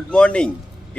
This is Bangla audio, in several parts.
গুড মর্নিং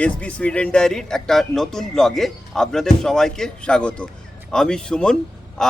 এসবি সুইডেন ডায়েরির একটা নতুন ব্লগে আপনাদের সবাইকে স্বাগত। আমি সুমন,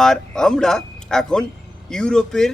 আর আমরা এখন ইউরোপের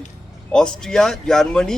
অস্ট্রিয়া, জার্মানি,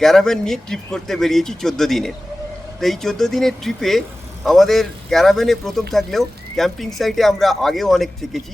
ক্যারাভ্যান নিয়ে ট্রিপ করতে বেরিয়েছি চোদ্দ দিনের। তো এই চোদ্দ দিনের ট্রিপে আমাদের ক্যারাভ্যানে প্রথম থাকলেও ক্যাম্পিং সাইটে আমরা আগেও অনেক থেকেছি।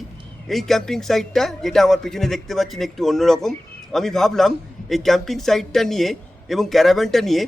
এই ক্যাম্পিং সাইটটা যেটা আমার পেছনে দেখতে পাচ্ছেন একটু অন্যরকম, আমি ভাবলাম এই ক্যাম্পিং সাইটটা নিয়ে এবং ক্যারাভ্যানটা নিয়ে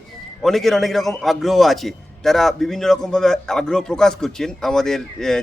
অনেকের অনেক রকম আগ্রহ আছে। তারা বিভিন্ন রকমভাবে আগ্রহ প্রকাশ করছেন আমাদের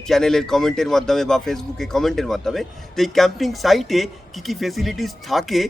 চ্যানেলের কমেন্টের মাধ্যমে বা ফেসবুকে কমেন্টের মাধ্যমে। তো এই ক্যাম্পিং সাইটে কী কী ফেসিলিটিস থাকে,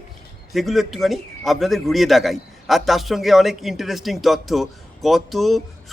সেগুলো একটুখানি আপনাদের ঘুরিয়ে দেখাই। আর তার সঙ্গে অনেক ইন্টারেস্টিং তথ্য, কত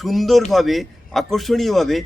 সুন্দরভাবে, আকর্ষণীয়ভাবে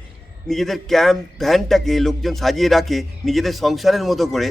নিজেদের ক্যাম্প ভ্যানটাকে লোকজন সাজিয়ে রাখে, নিজেদের সংসারের মতো করে,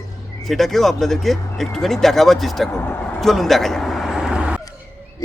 সেটাকেও আপনাদেরকে একটুখানি দেখাবার চেষ্টা করব। চলুন দেখা যাক।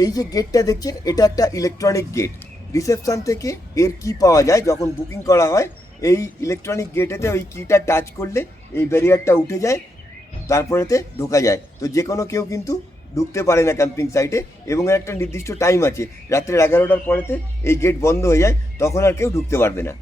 এই যে গেটটা দেখছেন, এটা একটা ইলেকট্রনিক গেট রিসেপশন থেকে এর কি পাওয়া যায় যখন বুকিং করা হয়। এই ইলেকট্রনিক গেটেতে ওই কিটা টাচ করলে এই ব্যারিয়ারটা উঠে যায়, তারপরেতে ঢোকা যায়। তো যে কোনো কেউ কিন্তু ঢুকতে পারে না ক্যাম্পিং সাইটে এবং একটা নির্দিষ্ট টাইম আছে। রাত্রে এগারোটার পরেতে এই গেট বন্ধ হয়ে যায়, তখন আর কেউ ঢুকতে পারবে না।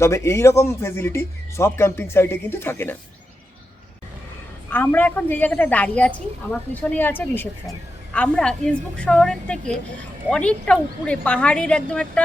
তবে এই রকম ফেসিলিটি সব ক্যাম্পিং সাইটে কিন্তু থাকে না। আমরা এখন যে জায়গাটা দাঁড়িয়ে আছি, আমার পিছনে আছে রিসেপশন আমরা ইন্সবুক শহরের থেকে অনেকটা উপরে, পাহাড়ের একদম একটা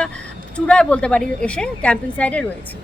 চূড়ায় বলতে পারি, এসে ক্যাম্পিং সাইডে রয়েছি।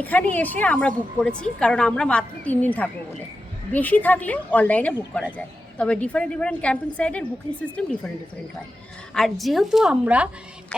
এখানে এসে আমরা বুক করেছি, কারণ আমরা মাত্র তিন দিন থাকব বলে। বেশি থাকলে অনলাইনে বুক করা যায়। তবে ডিফারেন্ট ডিফারেন্ট ক্যাম্পিং সাইডের বুকিং সিস্টেম ডিফারেন্ট ডিফারেন্ট হয়। আর যেহেতু আমরা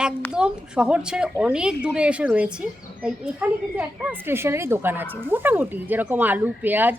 একদম শহর ছেড়ে অনেক দূরে এসে রয়েছি, তাই এখানে কিন্তু একটা স্টেশনারি দোকান আছে। মোটামুটি যেরকম আলু, পেঁয়াজ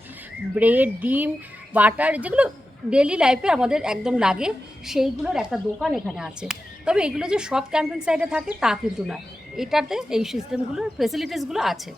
ব্রেড ডিম বাটার যেগুলো ডেলি লাইফে আমাদের একদম লাগে, সেইগুলোর একটা দোকান এখানে আছে। তবে এগুলো যে সব ক্যাম্পিং সাইটে থাকে, তা কিন্তু নয়। এটাতে এই সিস্টেমগুলোর ফেসিলিটিসগুলো আছে।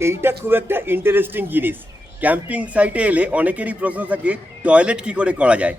এইটা খুব একটা ইন্টারেস্টিং জিনিস। ক্যাম্পিং সাইটে এলে অনেকেরই প্রশ্ন থাকে টয়লেট কি করে করা যায়?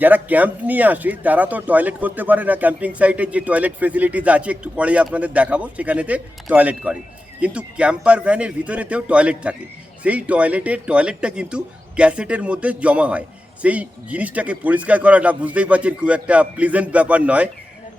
যারা ক্যাম্প নিয়ে আসে, তারা তো টয়লেট করতে পারে না। ক্যাম্পিং সাইটের যে টয়লেট ফেসিলিটিস আছে, একটু পরেই আপনাদের দেখাবো, সেখানেতে টয়লেট করে। কিন্তু ক্যাম্পার ভ্যানের ভিতরেতেও টয়লেট থাকে। সেই টয়লেটের টয়লেটটা কিন্তু ক্যাসেটের মধ্যে জমা হয়। সেই জিনিসটাকে পরিষ্কার করাটা বুঝতেই পারছেন, খুব একটা প্লিজেন্ট ব্যাপার নয়।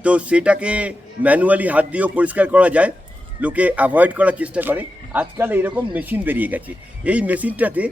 তো সেটাকে ম্যানুয়ালি হাত দিয়েও পরিষ্কার করা যায়। লোকে অ্যাভয়েড করার চেষ্টা করে। আজকাল এইরকম মেশিন বেরিয়ে গেছে। এই মেশিনটাতে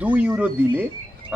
দু ইউরো দিলে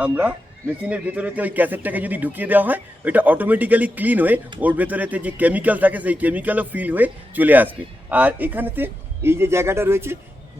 আমরা মেশিনের ভেতরেতে ওই ক্যাসেটটাকে যদি ঢুকিয়ে দেওয়া হয় ওটা অটোমেটিক্যালি ক্লিন হয়ে ওর ভেতরেতে যে কেমিক্যাল থাকে, সেই কেমিক্যালও ফিল হয়ে চলে আসবে। আর এখানেতে এই যে জায়গাটা রয়েছে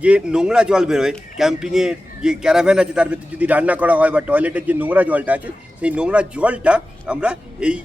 যে নোংরা জল বেরোয় ক্যাম্পিংয়ে যে ক্যারাভ্যান আছে, তার ভিতরে যদি রান্না করা হয় বা টয়লেটের যে নোংরা জলটা আছে, সেই নোংরা জলটা আমরা এই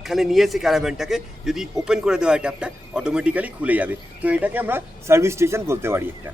এখানে নিয়ে এসে ক্যারাভ্যানটাকে যদি ওপেন করে দেওয়া হয় ট্যাপটা অটোমেটিক্যালি খুলে যাবে। তো এটাকে আমরা সার্ভিস স্টেশন বলতে পারি একটা।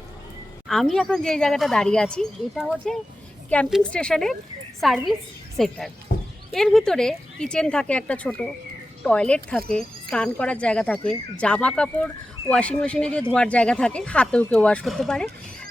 আমি এখন যে জায়গাটা দাঁড়িয়ে আছি, এটা হচ্ছে ক্যাম্পিং স্টেশনের সার্ভিস সেন্টার এর ভিতরে কিচেন থাকে একটা ছোট টয়লেট থাকে স্নান করার জায়গা থাকে, জামা কাপড় ওয়াশিং মেশিনে যে ধোয়ার জায়গা থাকে, হাতেও কেউ ওয়াশ করতে পারে।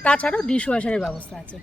তাছাড়াও ডিশ ওয়াশারের ব্যবস্থা আছে।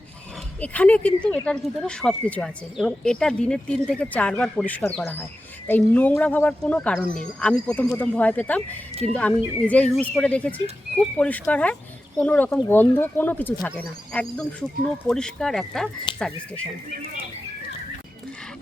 এখানে কিন্তু এটার ভিতরে সব কিছু আছে এবং এটা দিনের তিন থেকে চারবার পরিষ্কার করা হয়। তাই নোংরা ভাবার কোনো কারণ নেই। আমি প্রথম প্রথম ভয় পেতাম, কিন্তু আমি নিজেই ইউজ করে দেখেছি, খুব পরিষ্কার হয়, কোনো রকম গন্ধ, কোনো কিছু থাকে না। একদম শুকনো, পরিষ্কার একটা সার্ভিস স্টেশন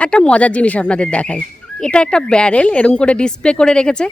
একটা মজার জিনিস আপনাদের দেখাই। এটা একটা ব্যারেল এরম করে ডিসপ্লে করে রেখেছে।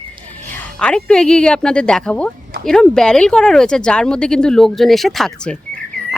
আরেকটু এগিয়ে গিয়ে আপনাদের দেখাবো। এরম ব্যারেল করা রয়েছে, যার মধ্যে কিন্তু লোকজন এসে থাকছে।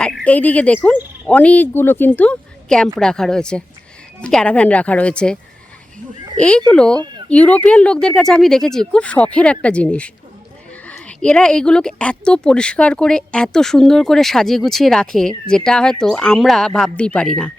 আর এইদিকে দেখুন, অনেকগুলো কিন্তু ক্যাম্প রাখা রয়েছে ক্যারাভ্যান রাখা রয়েছে। এইগুলো ইউরোপিয়ান লোকদের কাছে আমি দেখেছি, খুব শখের একটা জিনিস। এরা এগুলোকে এত পরিষ্কার করে, এত সুন্দর করে সাজিয়ে গুছিয়ে রাখে, যেটা হয়তো আমরা ভাবতেই পারি না।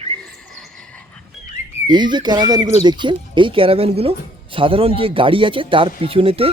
এই যে ক্যারাভ্যানগুলো দেখছেন, এই ক্যারাভ্যানগুলো সাধারণ যে গাড়ি আছে, তার পিছনেতে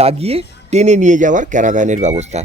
লাগিয়ে টেনে নিয়ে যাওয়ার ক্যারাভ্যানের ব্যবস্থা।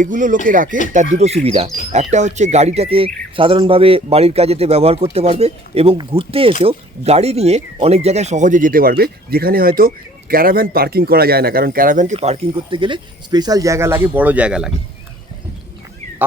এগুলো লোকে রাখে, তার দুটো সুবিধা। একটা হচ্ছে গাড়িটাকে সাধারণভাবে বাড়ির কাজেতে ব্যবহার করতে পারবে এবং ঘুরতে এসেও গাড়ি নিয়ে অনেক জায়গায় সহজে যেতে পারবে, যেখানে হয়তো ক্যারাভ্যান পার্কিং করা যায় না, কারণ ক্যারাভ্যানকে পার্কিং করতে গেলে স্পেশাল জায়গা লাগে, বড় জায়গা লাগে।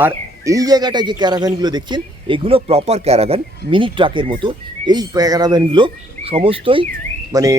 আর এই জায়গাটায় যে ক্যারাভ্যানগুলো দেখছেন, এগুলো প্রপার ক্যারাভ্যান মিনি ট্রাকের মতো। এই ক্যারাভ্যানগুলো সমস্তই মানে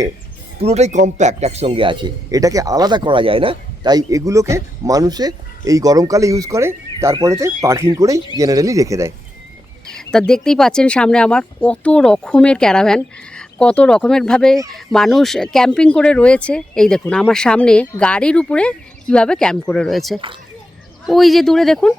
পুরোটাই কম্প্যাক্ট একসঙ্গে আছে। এটাকে আলাদা করা যায় না। তাই এগুলোকে মানুষে এই গরমকালে ইউজ করে, তারপরেতে পার্কিং করেই জেনারেলি রেখে দেয়। তা দেখতেই পাচ্ছেন সামনে আমার কত রকমের ক্যারাভ্যান কত রকমেরভাবে মানুষ ক্যাম্পিং করে রয়েছে। এই দেখুন, আমার সামনে গাড়ির উপরে কীভাবে ক্যাম্প করে রয়েছে। ওই যে দূরে দেখুন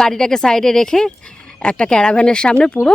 গাড়িটাকে সাইডে রেখে একটা ক্যারাভ্যানের সামনে পুরো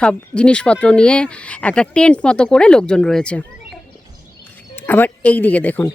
সব জিনিসপত্র নিয়ে একটা টেন্ট মতো করে লোকজন রয়েছে। আবার এই দিকে দেখুন,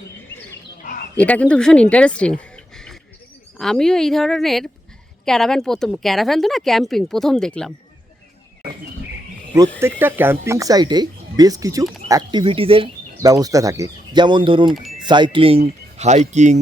এটা কিন্তু ভীষণ ইন্টারেস্টিং আমিও এই ধরনের ক্যারাভ্যান প্রথম, ক্যারাভ্যান তো না, ক্যাম্পিং প্রথম দেখলাম। প্রত্যেকটা ক্যাম্পিং সাইটে বেশ কিছু অ্যাক্টিভিটিদের ব্যবস্থা থাকে। যেমন ধরুন সাইক্লিং হাইকিং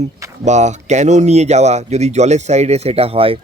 বা ক্যানো নিয়ে যাওয়া, যদি জলের সাইডে সেটা হয়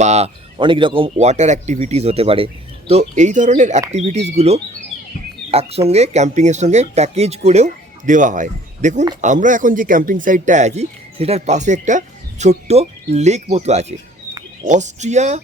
বা অনেক রকম ওয়াটার অ্যাক্টিভিটিস হতে পারে। তো এই ধরনের অ্যাক্টিভিটিসগুলো একসঙ্গে ক্যাম্পিংয়ের সঙ্গে প্যাকেজ করেও দেওয়া হয়। দেখুন, আমরা এখন যে ক্যাম্পিং সাইটটায় আছি, সেটার পাশে একটা ছোট্ট লেক মতো আছে। অস্ট্রিয়া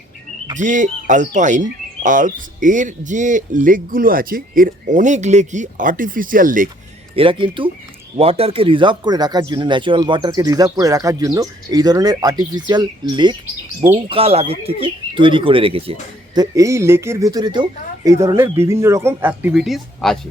যে আলপাইন আলপস এর যে লেকগুলো আছে, এর অনেক লেকই আর্টিফিশিয়াল লেক এরা কিন্তু ওয়াটারকে রিজার্ভ করে রাখার জন্য ন্যাচারাল ওয়াটারকে রিজার্ভ করে রাখার জন্য এই ধরনের আর্টিফিশিয়াল লেক বহুকাল আগের থেকে তৈরি করে রেখেছে। তো এই লেকের ভেতরেতেও এই ধরনের বিভিন্ন রকম অ্যাক্টিভিটিস আছে।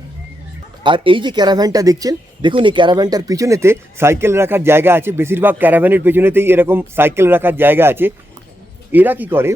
আর এই যে ক্যারাভ্যানটা দেখছেন, দেখুন এই ক্যারাভ্যানটার পিছনেতে সাইকেল রাখার জায়গা আছে। বেশিরভাগ ক্যারাভ্যানের পেছনেতেই এরকম সাইকেল রাখার জায়গা আছে। এরা কি করে?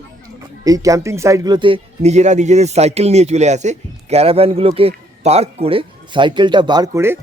এই ক্যাম্পিং সাইটগুলোতে নিজেরা নিজেদের সাইকেল নিয়ে চলে আসে। ক্যারাভ্যানগুলোকে পার্ক করে সাইকেলটা বার করে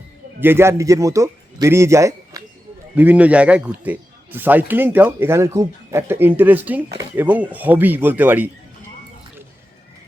যে যার নিজের মতো বেরিয়ে যায় বিভিন্ন জায়গায় ঘুরতে। তো সাইক্লিংটাও এখানে খুব একটা ইন্টারেস্টিং এবং হবি বলতে পারি।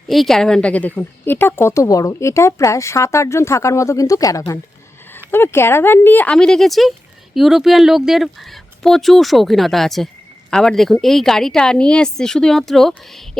এই ক্যারাভ্যানটাকে দেখুন, এটা কত বড়? এটায় প্রায় সাত আটজন থাকার মতো কিন্তু ক্যারাভ্যান তবে ক্যারাভ্যান নিয়ে আমি দেখেছি, ইউরোপিয়ান লোকদের প্রচুর শৌখিনতা আছে। আবার দেখুন, এই গাড়িটা নিয়ে এসছে শুধুমাত্র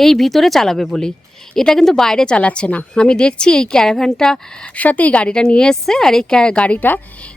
এই ভিতরে চালাবে বলেই এটা কিন্তু বাইরে চালাচ্ছে না। আমি দেখছি এই ক্যারাভ্যানটার সাথে এই গাড়িটা নিয়ে এসছে আর এই গাড়িটা,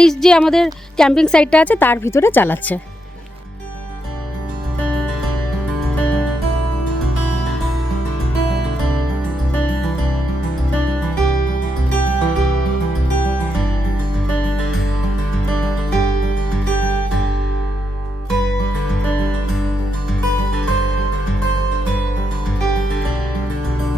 এই যে আমাদের ক্যাম্পিং সাইটটা আছে, তার ভিতরে চালাচ্ছে।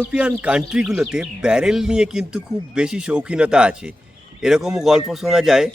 ইউরোপিয়ান কান্ট্রিগুলোতে ব্যারেল নিয়ে কিন্তু খুব বেশি শৌখিনতা আছে। এরকমও গল্প শোনা যায়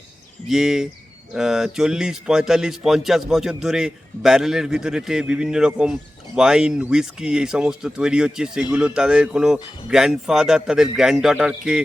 যে চল্লিশ, পঁয়তাল্লিশ, পঞ্চাশ বছর ধরে ব্যারেলের ভিতরেতে বিভিন্ন রকম ওয়াইন, হুইস্কি এই সমস্ত তৈরি হচ্ছে। সেগুলো তাদের কোনো গ্র্যান্ডফাদার তাদের গ্র্যান্ড ডটারকে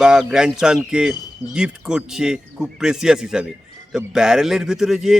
বা গ্র্যান্ডসানকে গিফট করছে খুব প্রেসিয়াস হিসাবে। তো ব্যারেলের ভিতরে যে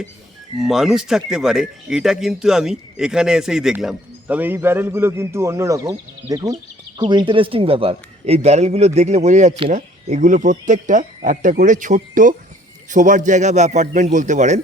মানুষ থাকতে পারে, এটা কিন্তু আমি এখানে এসেই দেখলাম। তবে এই ব্যারেলগুলো কিন্তু অন্যরকম। দেখুন, খুব ইন্টারেস্টিং ব্যাপার। এই ব্যারেলগুলো দেখলে বোঝা যাচ্ছে না, এগুলো প্রত্যেকটা একটা করে ছোট্ট শোবার জায়গা বা অ্যাপার্টমেন্ট বলতে পারেন।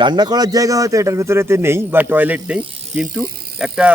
রান্না করার জায়গা হয়তো এটার ভেতরেতে নেই বা টয়লেট নেই, কিন্তু একটা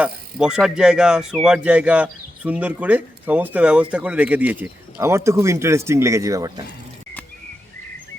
বসার জায়গা, শোবার জায়গা সুন্দর করে সমস্ত ব্যবস্থা করে রেখে দিয়েছে। আমার তো খুব ইন্টারেস্টিং লেগেছে ব্যাপারটা।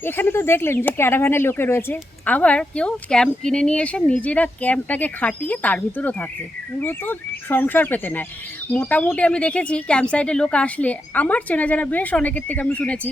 এখানে তো দেখলেন যে ক্যারাভ্যানের লোকে রয়েছে। আবার কেউ ক্যাম্প কিনে নিয়ে এসে নিজেরা ক্যাম্পটাকে খাটিয়ে তার ভিতরেও থাকে। পুরো তো সংসার পেতে নেয়। মোটামুটি আমি দেখেছি ক্যাম্প সাইডে লোক আসলে, আমার চেনা জানা বেশ অনেকের থেকে আমি শুনেছি,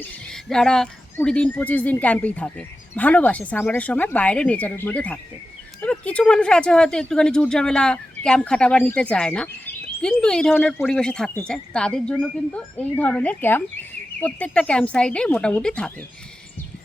যারা কুড়ি দিন, পঁচিশ দিন ক্যাম্পেই থাকে। ভালোবাসে সামারের সময় বাইরে নেচারের মধ্যে থাকতে। তবে কিছু মানুষ আছে হয়তো একটুখানি ঝুট ঝামেলা ক্যাম্প খাটাবার নিতে চায় না। কিন্তু এই ধরনের পরিবেশে থাকতে চায়। তাদের জন্য কিন্তু এই ধরনের ক্যাম্প প্রত্যেকটা ক্যাম্প সাইডেই মোটামুটি থাকে।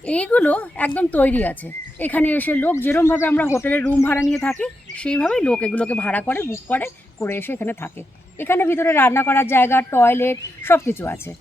এইগুলো একদম তৈরি আছে। এখানে এসে লোক যেরমভাবে আমরা হোটেলের রুম ভাড়া নিয়ে থাকি, সেইভাবেই লোক এগুলোকে ভাড়া করে বুক করে করে এসে এখানে থাকে। এখানে ভিতরে রান্না করার জায়গা টয়লেট সব কিছু আছে।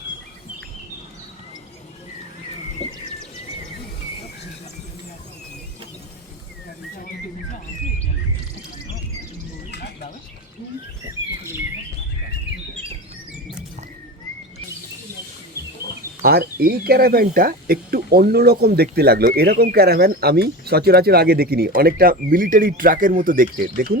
আর এই ক্যারাভ্যানটা একটু অন্যরকম দেখতে লাগল। এরকম ক্যারাভ্যান আমি সচরাচর আগে দেখিনি। অনেকটা মিলিটারি ট্রাকের মতো দেখতে। দেখুন।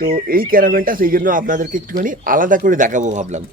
তো এই ক্যারাভ্যানটা সেই জন্য আপনাদেরকে একটুখানি আলাদা করে দেখাবো ভাবলাম।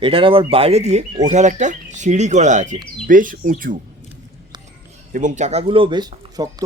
এটার আবার বাইরে দিয়ে ওঠার একটা সিঁড়ি করা আছে। বেশ উঁচু। এবং চাকাগুলোও বেশ শক্ত।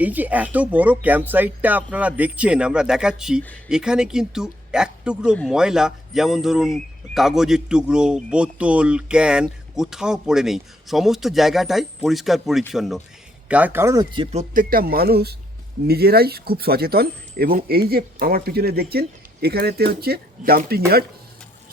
এই যে এত বড় ক্যাম্প সাইটটা আপনারা দেখছেন, আমরা দেখাচ্ছি, এখানে কিন্তু এক টুকরো ময়লা, যেমন ধরুন কাগজের টুকরো, বোতল, ক্যান, কোথাও পড়ে নেই। সমস্ত জায়গাটাই পরিষ্কার পরিচ্ছন্ন। তার কারণ হচ্ছে প্রত্যেকটা মানুষ নিজেরাই খুব সচেতন এবং এই যে আমার পিছনে দেখছেন, এখানেতে হচ্ছে ডাম্পিং ইয়ার্ড।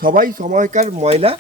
সবাই সময়কার ময়লা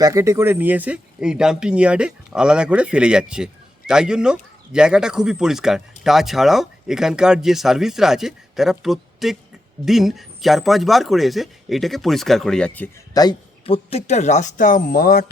প্যাকেটে করে নিয়ে এসে এই ডাম্পিং ইয়ার্ডে আলাদা করে ফেলে যাচ্ছে। তাই জন্য জায়গাটা খুবই পরিষ্কার। তাছাড়াও এখানকার যে সার্ভিসরা আছে, তারা প্রত্যেক দিন চার পাঁচবার করে এসে এটাকে পরিষ্কার করে যাচ্ছে। তাই প্রত্যেকটা রাস্তা, মাঠ,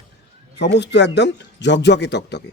সমস্ত একদম ঝকঝকে তকতকে।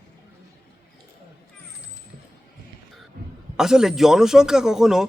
আসলে জনসংখ্যা কখনো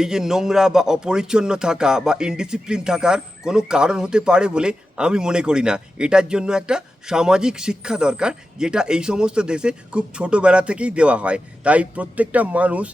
এই যে নোংরা বা অপরিচ্ছন্ন থাকা বা ইনডিসিপ্লিন থাকার কোনো কারণ হতে পারে বলে আমি মনে করি না। এটার জন্য একটা সামাজিক শিক্ষা দরকার, যেটা এই সমস্ত দেশে খুব ছোটোবেলা থেকেই দেওয়া হয়। তাই প্রত্যেকটা মানুষ,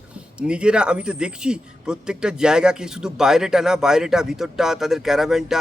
নিজেরা আমি তো দেখছি, প্রত্যেকটা জায়গাকে শুধু বাইরেটা না, বাইরেটা, ভিতরটা, তাদের ক্যারাভ্যানটা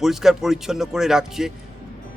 পরিষ্কার পরিচ্ছন্ন করে রাখছে।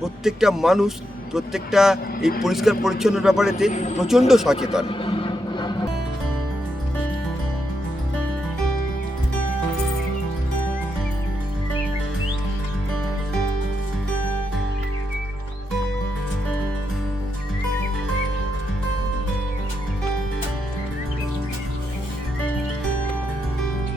প্রত্যেকটা মানুষ, প্রত্যেকটা এই পরিষ্কার পরিচ্ছন্নর ব্যাপারেতে প্রচণ্ড সচেতন।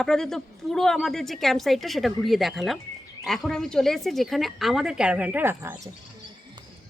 আপনাদের তো পুরো আমাদের যে ক্যাম্প সাইটটা সেটা ঘুরিয়ে দেখালাম। এখন আমি চলে এসেছি যেখানে আমাদের ক্যারাভ্যানটা রাখা আছে।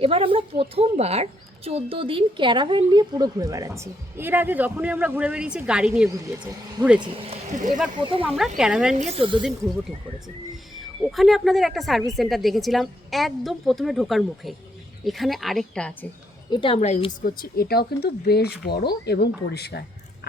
এবার আমরা প্রথমবার চোদ্দ দিন ক্যারাভ্যান নিয়ে পুরো ঘুরে বেড়াচ্ছি। এর আগে যখনই আমরা ঘুরে বেরিয়েছি গাড়ি নিয়ে ঘুরিয়েছে, ঘুরেছি। কিন্তু এবার প্রথম আমরা ক্যারাভ্যান নিয়ে চোদ্দ দিন ঘুরবো ঠিক করেছি। ওখানে আপনাদের একটা সার্ভিস সেন্টার দেখেছিলাম, একদম প্রথমে ঢোকার মুখেই। এখানে আরেকটা আছে, এটা আমরা ইউজ করছি। এটাও কিন্তু বেশ বড় এবং পরিষ্কার।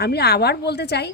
আমি আবার বলতে চাই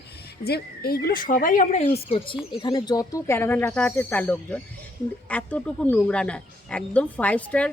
যে এইগুলো সবাই আমরা ইউজ করছি। এখানে যত ক্যারাভ্যান রাখা আছে তার লোকজন। কিন্তু এতটুকু নোংরা নয় একদম ফাইভ স্টার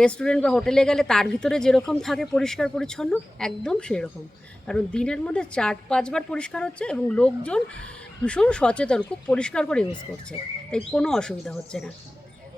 রেস্টুরেন্ট বা হোটেলে গেলে তার ভিতরে যেরকম থাকে পরিষ্কার পরিচ্ছন্ন, একদম সেরকম। কারণ দিনের মধ্যে চার পাঁচবার পরিষ্কার হচ্ছে এবং লোকজন ভীষণ সচেতন, খুব পরিষ্কার করে ইউজ করছে। তাই কোনো অসুবিধা হচ্ছে না।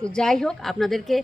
তো যাই হোক, আপনাদেরকে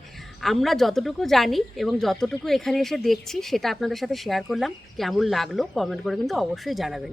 আমরা যতটুকু জানি এবং যতটুকু এখানে এসে দেখছি, সেটা আপনাদের সাথে শেয়ার করলাম। কেমন লাগল কমেন্ট করে কিন্তু অবশ্যই জানাবেন।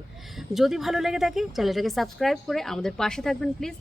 যদি ভালো লেগে থাকে, চ্যানেলটাকে সাবস্ক্রাইব করে আমাদের পাশে থাকবেন প্লিজ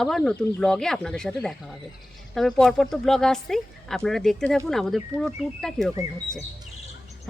আবার নতুন ব্লগে আপনাদের সাথে দেখা হবে। তবে পরপর তো ব্লগ আসছেই। আপনারা দেখতে থাকুন আমাদের পুরো ট্যুরটা কীরকম হচ্ছে।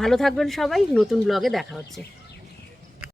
ভালো থাকবেন সবাই, নতুন ব্লগে দেখা হচ্ছে।